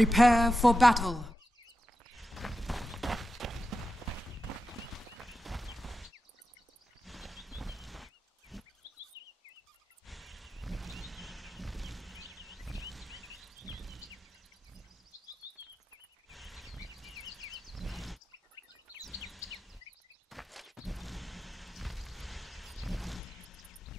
Prepare for battle.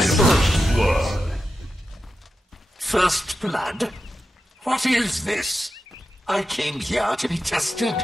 First blood. First blood? What is this? I came here to be tested.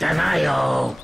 Denial.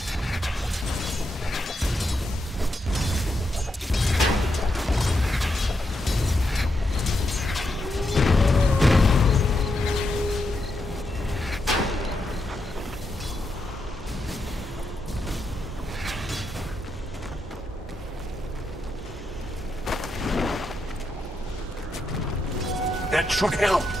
That should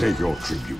take your tribute.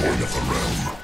Coin of the realm.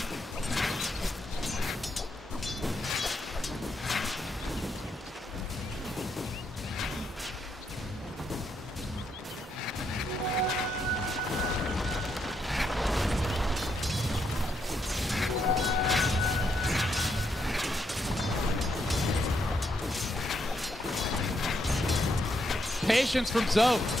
Patience from Zoe.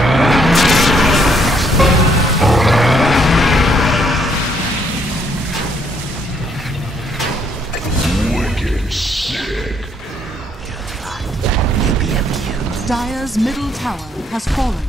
Dire's middle tower has fallen.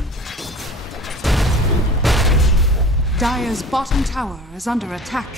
Dire's bottom tower is under attack.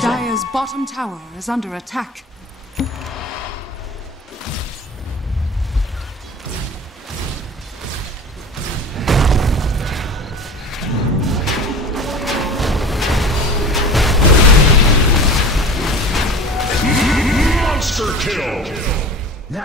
Dire's bottom tower is under attack.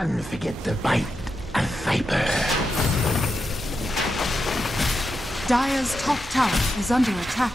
None forget the bite of Viper. Dire's top tower is under attack.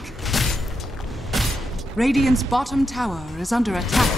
Radiant's bottom tower is under attack.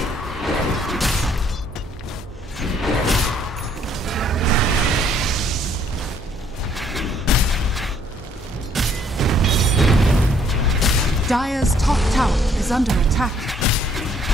Dire's top tower is under attack.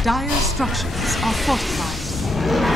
Dire's structures are fortified.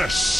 Yes!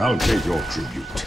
I'll pay your tribute.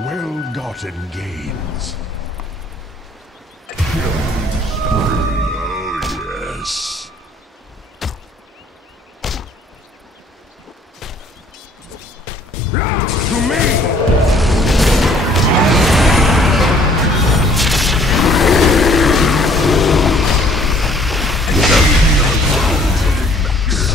Well-gotten gains.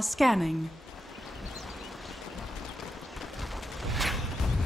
Are scanning.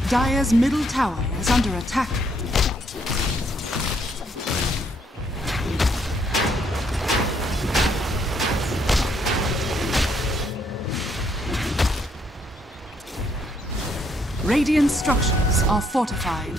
Dire's middle tower is under attack. Radiant structures are fortified.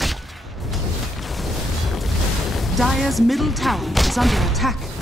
Dire's middle tower is under attack.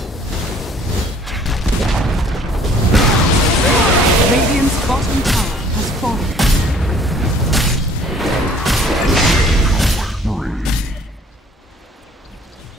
Radiant's bottom tower has fallen.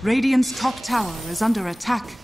Radiant's top tower is under attack.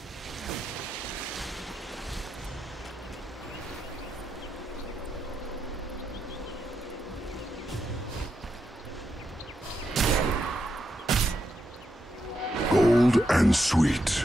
Gold and sweet.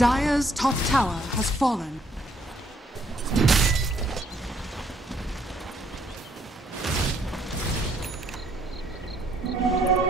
Dire's top tower has fallen.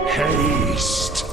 Haste!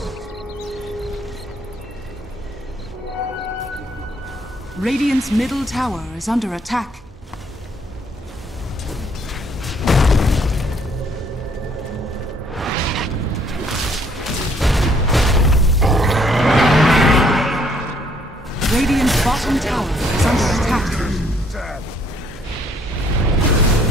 Radiant's middle tower is under attack.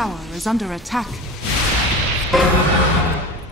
tower is under attack.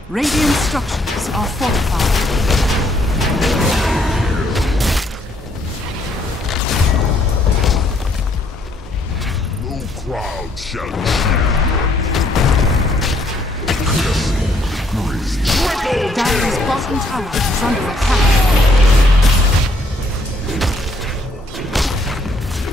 Radiant structures are fortified. No crowd shall cheer. Dire's bottom tower is under attack.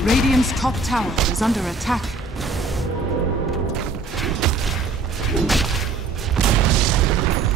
Radiant's top tower is under attack.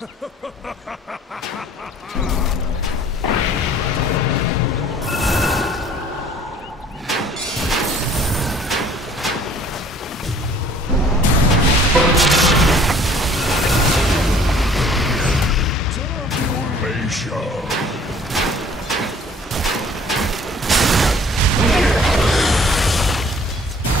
Yes. Tabulation. Coin of the realm. Holy shit.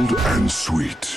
Gold and sweet.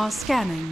Are scanning.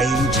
Pain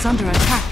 is under attack.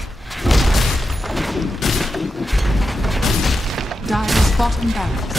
Dire's bottom barracks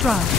Dire's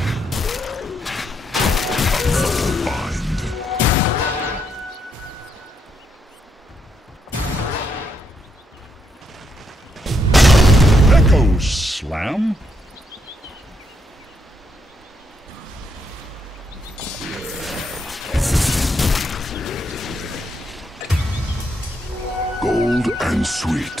Gold and sweet.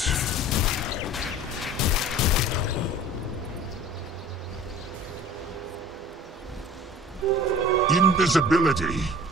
Invisibility.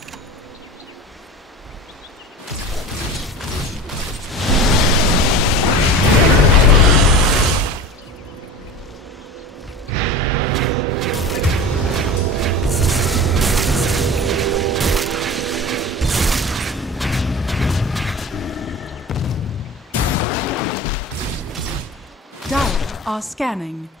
Are scanning.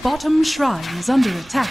Bottom shrine is under attack.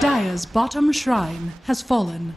Dire's bottom shrine has fallen.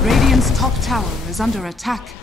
Radiant's top tower is under attack.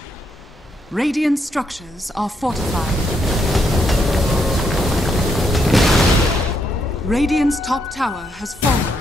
Radiant structures are fortified. Radiant's top tower has fallen.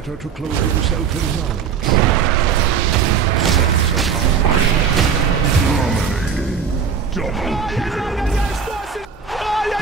better to clothe himself in knowledge.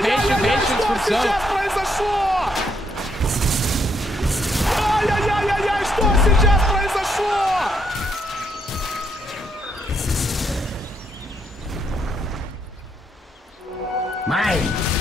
Patience, patience from Zoe. Ай-яй-яй-яй-яй, что сейчас произошло? Mine!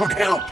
Shook help!